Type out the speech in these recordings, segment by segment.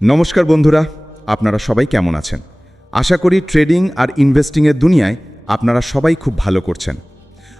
নমস্কার বন্ধুরা, আপনারা সবাই কেমন আছেন? আশা করি ট্রেডিং আর ইনভেস্টিংয়ের দুনিয়ায় আপনারা সবাই খুব ভালো করছেন।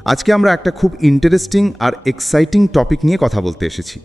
আজকে আমরা একটা খুব ইন্টারেস্টিং আর এক্সাইটিং টপিক নিয়ে কথা বলতে এসেছি।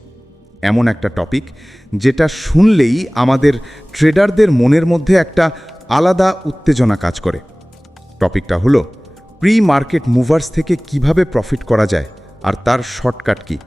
এমন একটা টপিক যেটা শুনলেই আমাদের ট্রেডারদের মনের মধ্যে একটা আলাদা উত্তেজনা কাজ করে। টপিকটা হলো প্রি মার্কেট মুভার্স থেকে কীভাবে প্রফিট করা যায় আর তার শর্টকাট কি?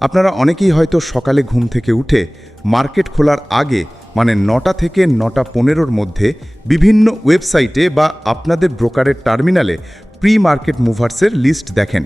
আপনারা অনেকেই হয়তো সকালে ঘুম থেকে উঠে মার্কেট খোলার আগে মানে নটা থেকে নটা পনেরোর মধ্যে বিভিন্ন ওয়েবসাইটে বা আপনাদের ব্রোকারের টার্মিনালে প্রি মার্কেট মুভার্সের লিস্ট দেখেন।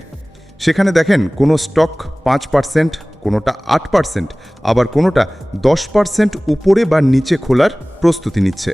সেখানে দেখেন কোনো স্টক পাঁচ পার্সেন্ট, কোনোটা আট পার্সেন্ট, আবার কোনোটা দশ পার্সেন্ট উপরে বা নিচে খোলার প্রস্তুতি নিচ্ছে।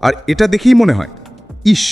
আর এটা দেখেই মনে হয়, ইস,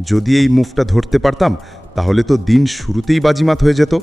যদি এই মুভটা ধরতে পারতাম, তাহলে তো দিন শুরুতেই বাজিমাত হয়ে যেত।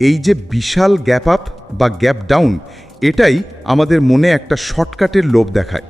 এই যে বিশাল গ্যাপ আপ বা গ্যাপ ডাউন, এটাই আমাদের মনে একটা শর্টকাটের লোভ দেখায়।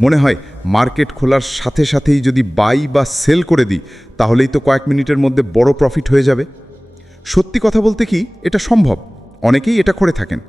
মনে হয় মার্কেট খোলার সাথে সাথেই যদি বাই বা সেল করে দিই, তাহলেই তো কয়েক মিনিটের মধ্যে বড় প্রফিট হয়ে যাবে। সত্যি কথা বলতে কি, এটা সম্ভব। অনেকেই এটা করে থাকেন।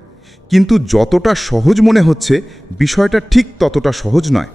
কিন্তু যতটা সহজ মনে হচ্ছে, বিষয়টা ঠিক ততটা সহজ নয়।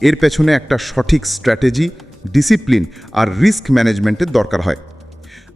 এর পেছনে একটা সঠিক স্ট্র্যাটেজি, ডিসিপ্লিন আর রিস্ক ম্যানেজমেন্টের দরকার হয়।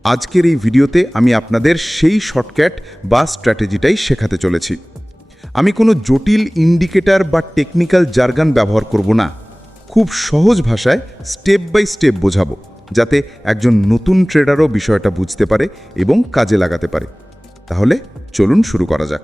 আজকের এই ভিডিওতে আমি আপনাদের সেই শর্টকাট বা স্ট্র্যাটেজিটাই শেখাতে চলেছি। আমি কোনো জটিল ইন্ডিকেটর বা টেকনিক্যাল জার্গান ব্যবহার করব না। খুব সহজ ভাষায় স্টেপ বাই স্টেপ বোঝাবো, যাতে একজন নতুন ট্রেডারও বিষয়টা বুঝতে পারে এবং কাজে লাগাতে পারে। তাহলে চলুন শুরু করা যাক।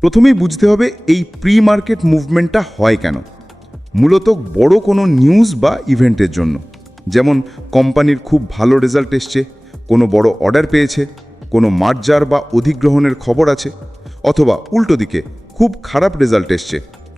প্রথমেই বুঝতে হবে এই প্রি মার্কেট মুভমেন্টটা হয় কেন। মূলত বড় কোনো নিউজ বা ইভেন্টের জন্য। যেমন কোম্পানির খুব ভালো রেজাল্ট এসছে কোনো বড় অর্ডার পেয়েছে, কোনো মার্জার বা অধিগ্রহণের খবর আছে, অথবা উল্টো দিকে খুব খারাপ রেজাল্ট এসছে,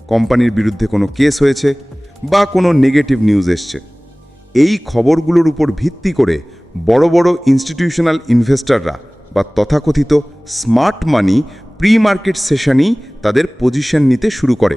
কোম্পানির বিরুদ্ধে কোনো কেস হয়েছে বা কোনো নেগেটিভ নিউজ এসছে। এই খবরগুলোর উপর ভিত্তি করে বড় বড় ইনস্টিটিউশনাল ইনভেস্টররা বা তথাকথিত স্মার্ট মানি প্রি মার্কেট সেশনেই তাদের পজিশন নিতে শুরু করে,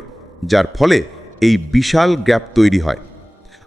যার ফলে এই বিশাল গ্যাপ তৈরি হয়।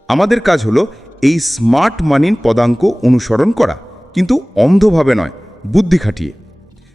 আমাদের কাজ হলো এই স্মার্ট মানির পদাঙ্ক অনুসরণ করা। কিন্তু অন্ধভাবে নয়, বুদ্ধি খাটিয়ে।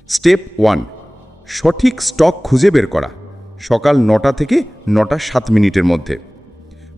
স্টেপ ওয়ান, সঠিক স্টক খুঁজে বের করা। সকাল নটা থেকে নটা সাত মিনিটের মধ্যে।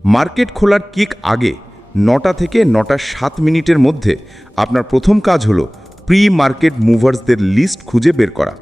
মার্কেট খোলার কিক আগে, নটা থেকে নটা সাত মিনিটের মধ্যে আপনার প্রথম কাজ হলো প্রি মার্কেট মুভার্সদের লিস্ট খুঁজে বের করা।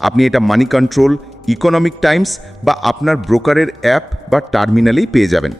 আপনি এটা মানি কন্ট্রোল ইকোনমিক টাইমস বা আপনার ব্রোকারের অ্যাপ বা টার্মিনালেই পেয়ে যাবেন।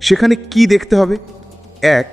সেখানে কি দেখতে হবে? এক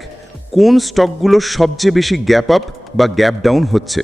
কোন স্টকগুলোর সবচেয়ে বেশি গ্যাপ আপ বা গ্যাপ ডাউন হচ্ছে?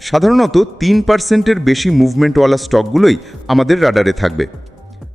সাধারণত তিন পার্সেন্টের বেশি মুভমেন্টওয়ালা স্টকগুলোই আমাদের রাডারে থাকবে।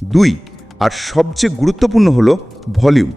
দুই, আর সবচেয়ে গুরুত্বপূর্ণ হলো ভলিউম।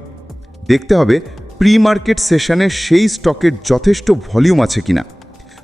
দেখতে হবে প্রি মার্কেট সেশনে সেই স্টকের যথেষ্ট ভলিউম আছে কিনা।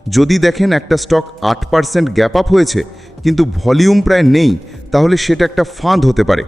যদি দেখেন একটা স্টক আট পার্সেন্ট গ্যাপ আপ হয়েছে, কিন্তু ভলিউম প্রায় নেই, তাহলে সেটা একটা ফাঁদ হতে পারে,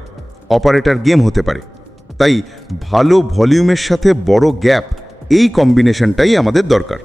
অপারেটর গেম হতে পারে। তাই ভালো ভলিউমের সাথে বড় গ্যাপ এই কম্বিনেশনটাই আমাদের দরকার।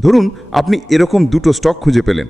ধরুন, আপনি এরকম দুটো স্টক খুঁজে পেলেন।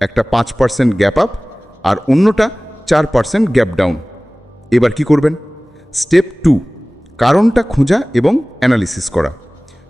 একটা পাঁচ পার্সেন্ট গ্যাপ আপ আর অন্যটা চার পার্সেন্ট গ্যাপ ডাউন এবার কি করবেন? স্টেপ টু কারণটা খোঁজা এবং অ্যানালিসিস করা।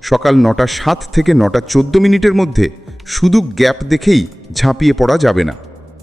সকাল নটা সাত থেকে নটা চোদ্দ মিনিটের মধ্যে শুধু গ্যাপ দেখেই ঝাঁপিয়ে পড়া যাবে না।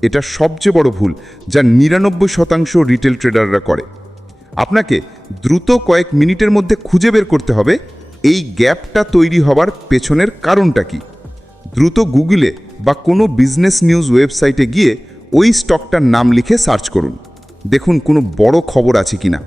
এটা সবচেয়ে বড় ভুল যা নিরানব্বই শতাংশ রিটেল ট্রেডাররা করে। আপনাকে দ্রুত কয়েক মিনিটের মধ্যে খুঁজে বের করতে হবে এই গ্যাপটা তৈরি হবার পেছনের কারণটা কি? দ্রুত গুগলে বা কোনো বিজনেস নিউজ ওয়েবসাইটে গিয়ে ওই স্টকটার নাম লিখে সার্চ করুন। দেখুন কোনো বড় খবর আছে কিনা।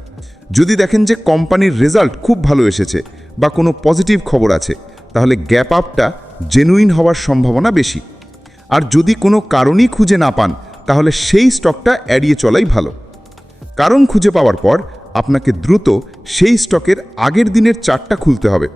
যদি দেখেন যে কোম্পানির রেজাল্ট খুব ভালো এসেছে বা কোনো পজিটিভ খবর আছে, তাহলে গ্যাপ আপটা জেনুইন হওয়ার সম্ভাবনা বেশি। আর যদি কোনো কারণই খুঁজে না পান, তাহলে সেই স্টকটা এড়িয়ে চলাই ভালো। কারণ খুঁজে পাওয়ার পর আপনাকে দ্রুত সেই স্টকের আগের দিনের চার্টটা খুলতে হবে।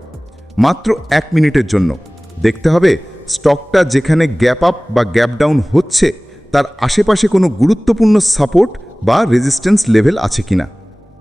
মাত্র এক মিনিটের জন্য। দেখতে হবে, স্টকটা যেখানে গ্যাপ আপ বা গ্যাপ ডাউন হচ্ছে, তার আশেপাশে কোনো গুরুত্বপূর্ণ সাপোর্ট বা রেজিস্ট্যান্স লেভেল আছে কিনা।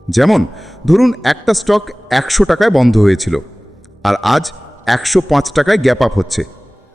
যেমন, ধরুন একটা স্টক একশো টাকায় বন্ধ হয়েছিল, আর আজ একশো পাঁচ টাকায় গ্যাপ আপ হচ্ছে।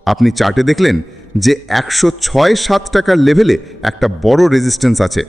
আপনি চার্টে দেখলেন যে একশো ছয় সাত টাকার লেভেলে একটা বড় রেজিস্ট্যান্স আছে।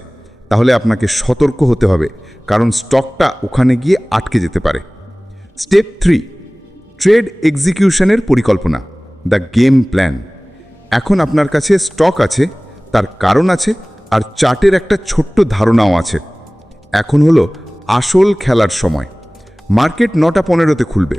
তাহলে আপনাকে সতর্ক হতে হবে, কারণ স্টকটা ওখানে গিয়ে আটকে যেতে পারে। স্টেপ থ্রি, ট্রেড এক্সিকিউশনের পরিকল্পনা, দ্য গেম প্ল্যান। এখন আপনার কাছে স্টক আছে, তার কারণ আছে, আর চার্টের একটা ছোট্ট ধারণাও আছে। এখন হলো আসল খেলার সময়। মার্কেট নটা পনেরোতে খুলবে,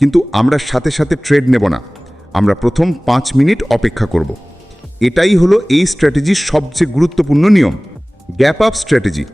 কিন্তু আমরা সাথে সাথে ট্রেড নেব না। আমরা প্রথম পাঁচ মিনিট অপেক্ষা করব। এটাই হলো এই স্ট্র্যাটেজির সবচেয়ে গুরুত্বপূর্ণ নিয়ম। Gap up strategy.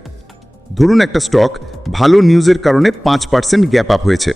ধরুন একটা স্টক ভালো নিউজের কারণে পাঁচ পার্সেন্ট গ্যাপ আপ হয়েছে।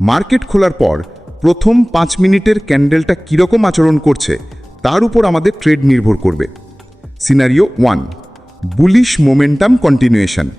মার্কেট খোলার পর প্রথম পাঁচ মিনিটের ক্যান্ডেলটা কীরকম আচরণ করছে তার উপর আমাদের ট্রেড নির্ভর করবে। Scenario one, bullish momentum continuation.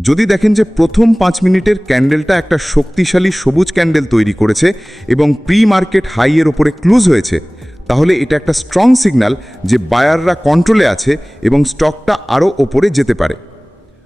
যদি দেখেন যে প্রথম পাঁচ মিনিটের ক্যান্ডেলটা একটা শক্তিশালী সবুজ ক্যান্ডেল তৈরি করেছে এবং প্রি মার্কেট হাইয়ের ওপরে ক্লোজ হয়েছে তাহলে এটা একটা স্ট্রং সিগন্যাল যে বায়াররা কন্ট্রোলে আছে এবং স্টকটা আরও ওপরে যেতে পারে।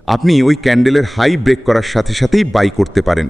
আপনি ওই ক্যান্ডেলের হাই ব্রেক করার সাথে সাথেই বাই করতে পারেন।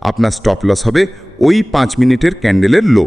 আপনার স্টপ লস হবে ওই পাঁচ মিনিটের ক্যান্ডেলের লো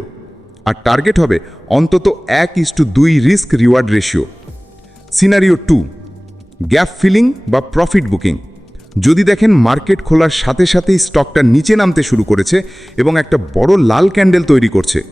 আর টার্গেট হবে অন্তত এক ইস টু দুই risk reward ratio scenario two gap filling বা প্রফিট বুকিং যদি দেখেন মার্কেট খোলার সাথে সাথেই স্টকটা নিচে নামতে শুরু করেছে এবং একটা বড় লাল ক্যান্ডেল তৈরি করছে।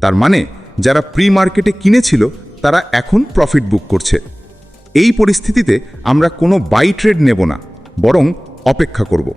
তার মানে যারা প্রি মার্কেটে কিনেছিল, তারা এখন প্রফিট বুক করছে। এই পরিস্থিতিতে আমরা কোনো বাই ট্রেড নেব না, বরং অপেক্ষা করব।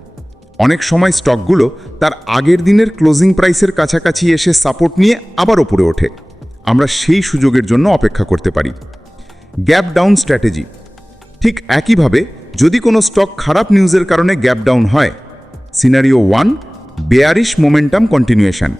অনেক সময় স্টকগুলো তার আগের দিনের ক্লোজিং প্রাইসের কাছাকাছি এসে সাপোর্ট নিয়ে আবার ওপরে ওঠে। আমরা সেই সুযোগের জন্য অপেক্ষা করতে পারি। গ্যাপ ডাউন স্ট্র্যাটেজি ঠিক একইভাবে যদি কোনো স্টক খারাপ নিউজের কারণে গ্যাপ ডাউন হয় scenario one bearish momentum continuation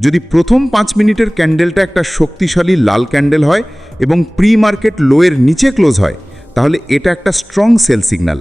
যদি প্রথম পাঁচ মিনিটের ক্যান্ডেলটা একটা শক্তিশালী লাল ক্যান্ডেল হয় এবং প্রি মার্কেট লোয়ের নিচে ক্লোজ হয়, তাহলে এটা একটা স্ট্রং সেল সিগন্যাল।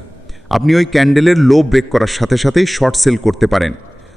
আপনি ওই ক্যান্ডেলের লো ব্রেক করার সাথে সাথেই শর্ট সেল করতে পারেন।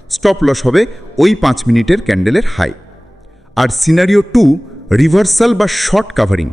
স্টপ লস হবে ওই পাঁচ মিনিটের ক্যান্ডেলের হাই। আর সিনারিও টু, রিভার্সাল বা শর্ট কাভারিং।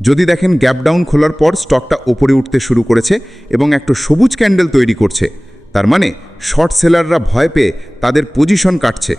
যদি দেখেন গ্যাপ ডাউন খোলার পর স্টকটা ওপরে উঠতে শুরু করেছে এবং একটা সবুজ ক্যান্ডেল তৈরি করছে, তার মানে শর্ট সেলাররা ভয় পেয়ে তাদের পজিশন কাটছে।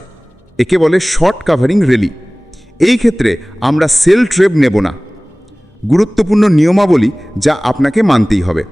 একে বলে শর্ট কাভারিং রেলি। এই ক্ষেত্রে আমরা সেল ট্রেব নেব না। গুরুত্বপূর্ণ নিয়মাবলী যা আপনাকে মানতেই হবে।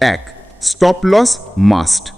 এক, stop loss must.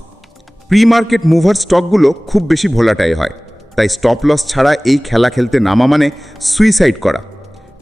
Pre market mover স্টকগুলো খুব বেশি ভোলাটাই হয়। তাই স্টপ লস ছাড়া এই খেলা খেলতে নামা মানে সুইসাইড করা।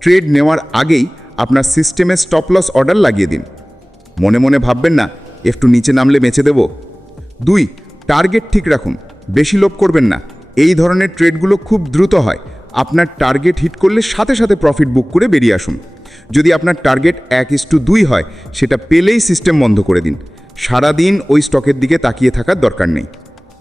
ট্রেড নেওয়ার আগেই আপনার সিস্টেমে স্টপ লস অর্ডার লাগিয়ে দিন। মনে মনে ভাববেন না, একটু নিচে নামলে বেঁচে দেব। দুই, টার্গেট ঠিক রাখুন। বেশি লোভ করবেন না। এই ধরনের ট্রেডগুলো খুব দ্রুত হয়। আপনার টার্গেট হিট করলে সাথে সাথে প্রফিট বুক করে বেরিয়ে আসুন। যদি আপনার টার্গেট এক ইস টু দুই হয়, সেটা পেলেই সিস্টেম বন্ধ করে দিন। সারাদিন ওই স্টকের দিকে তাকিয়ে থাকার দরকার নেই।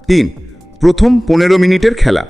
তিন, প্রথম পনেরো মিনিটের খেলা।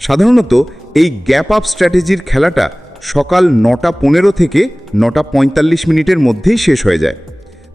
সাধারণত এই গ্যাপ আপ স্ট্র্যাটেজির খেলাটা সকাল নটা পনেরো থেকে নটা পঁয়তাল্লিশ মিনিটের মধ্যেই শেষ হয়ে যায়।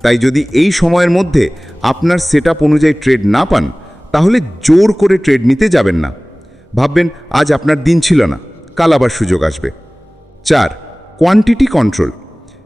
তাই যদি এই সময়ের মধ্যে আপনার সেট আপ অনুযায়ী ট্রেড না পান, তাহলে জোর করে ট্রেড নিতে যাবেন না। ভাববেন, আজ আপনার দিন ছিল না, কাল আবার সুযোগ আসবে। চার কোয়ান্টিটি কন্ট্রোল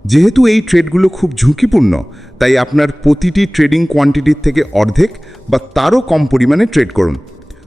যেহেতু এই ট্রেডগুলো খুব ঝুঁকিপূর্ণ, তাই আপনার প্রতিটি ট্রেডিং কোয়ান্টিটির থেকে অর্ধেক বা তারও কম পরিমাণে ট্রেড করুন।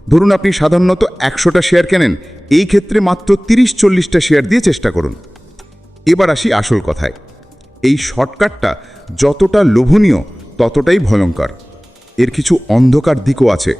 ধরুন আপনি সাধারণত একশোটা শেয়ার কেনেন, এই ক্ষেত্রে মাত্র তিরিশ চল্লিশটা শেয়ার দিয়ে চেষ্টা করুন। এবার আসি আসল কথায়। এই শর্টকাটটা যতটা লোভনীয়, ততটাই ভয়ঙ্কর। এর কিছু অন্ধকার দিকও আছে।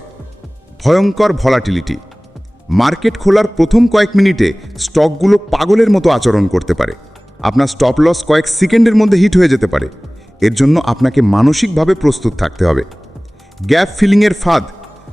ভয়ঙ্কর ভলাটিলিটি মার্কেট খোলার প্রথম কয়েক মিনিটে স্টকগুলো পাগলের মতো আচরণ করতে পারে। আপনার স্টপ লস কয়েক সেকেন্ডের মধ্যে হিট হয়ে যেতে পারে। এর জন্য আপনাকে মানসিকভাবে প্রস্তুত থাকতে হবে। গ্যাপ ফিলিংয়ের ফাঁদ।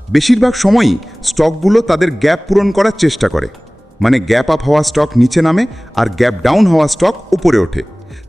বেশিরভাগ সময়ই স্টকগুলো তাদের গ্যাপ পূরণ করার চেষ্টা করে। মানে গ্যাপ আপ হওয়া স্টক নিচে নামে আর গ্যাপ ডাউন হওয়া স্টক উপরে ওঠে।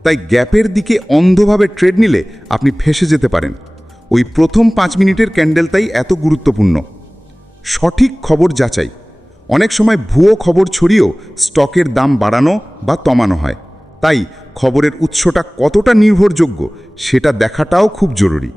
তাই গ্যাপের দিকে অন্ধভাবে ট্রেড নিলে আপনি ফেসে যেতে পারেন। ওই প্রথম পাঁচ মিনিটের ক্যান্ডেল তাই এত গুরুত্বপূর্ণ। সঠিক খবর যাচাই। অনেক সময় ভুয়ো খবর ছড়িয়েও স্টকের দাম বাড়ানো বা তমানো হয়। তাই খবরের উৎসটা কতটা নির্ভরযোগ্য সেটা দেখাটাও খুব জরুরি।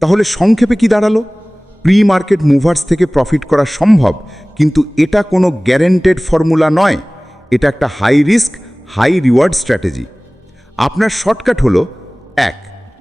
তাহলে সংক্ষেপে কি দাঁড়াল? প্রি মার্কেট মুভার্স থেকে প্রফিট করা সম্ভব, কিন্তু এটা কোনো গ্যারেন্টেড ফর্মুলা নয়। এটা একটা high risk, high reward strategy. আপনার শর্টকাট হলো, এক,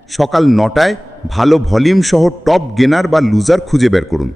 সকাল নটায় ভালো ভলিউম সহ টপ গেনার বা লুজার খুঁজে বের করুন।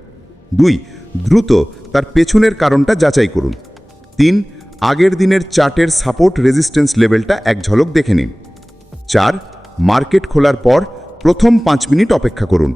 দুই, দ্রুত তার পেছনের কারণটা যাচাই করুন। তিন, আগের দিনের চার্টের সাপোর্ট রেজিস্ট্যান্স লেভেলটা এক ঝলক দেখে নিন। চার, মার্কেট খোলার পর প্রথম পাঁচ মিনিট অপেক্ষা করুন।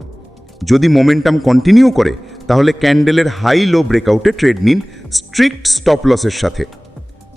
যদি মোমেন্টাম কন্টিনিউ করে, তাহলে ক্যান্ডেলের হাই লো ব্রেকআউটে ট্রেড নিন স্ট্রিক্ট স্টপ লসের সাথে।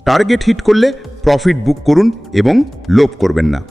টার্গেট হিট করলে প্রফিট বুক করুন এবং লোভ করবেন না।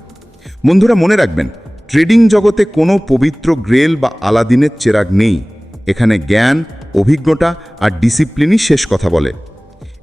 বন্ধুরা মনে রাখবেন, ট্রেডিং জগতে কোনো পবিত্র গ্রেল বা আলাদিনের চেরাগ নেই। এখানে জ্ঞান, অভিজ্ঞতা আর ডিসিপ্লিনই শেষ কথা বলে।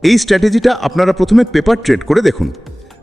এই স্ট্র্যাটেজিটা আপনারা প্রথমে পেপার ট্রেড করে দেখুন।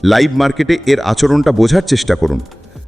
লাইভ মার্কেটে এর আচরণটা বোঝার চেষ্টা করুন।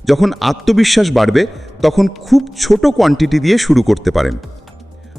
যখন আত্মবিশ্বাস বাড়বে, তখন খুব ছোট কোয়ান্টিটি দিয়ে শুরু করতে পারেন।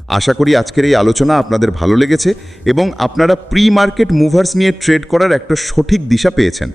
আশা করি আজকের এই আলোচনা আপনাদের ভালো লেগেছে এবং আপনারা প্রি মার্কেট মুভার্স নিয়ে ট্রেড করার একটা সঠিক দিশা পেয়েছেন।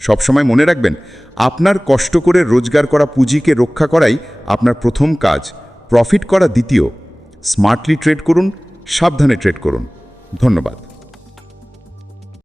সবসময় মনে রাখবেন, আপনার কষ্ট করে রোজগার করা পুঁজিকে রক্ষা করাই আপনার প্রথম কাজ প্রফিট করা দ্বিতীয়। স্মার্টলি ট্রেড করুন সাবধানে ট্রেড করুন। ধন্যবাদ।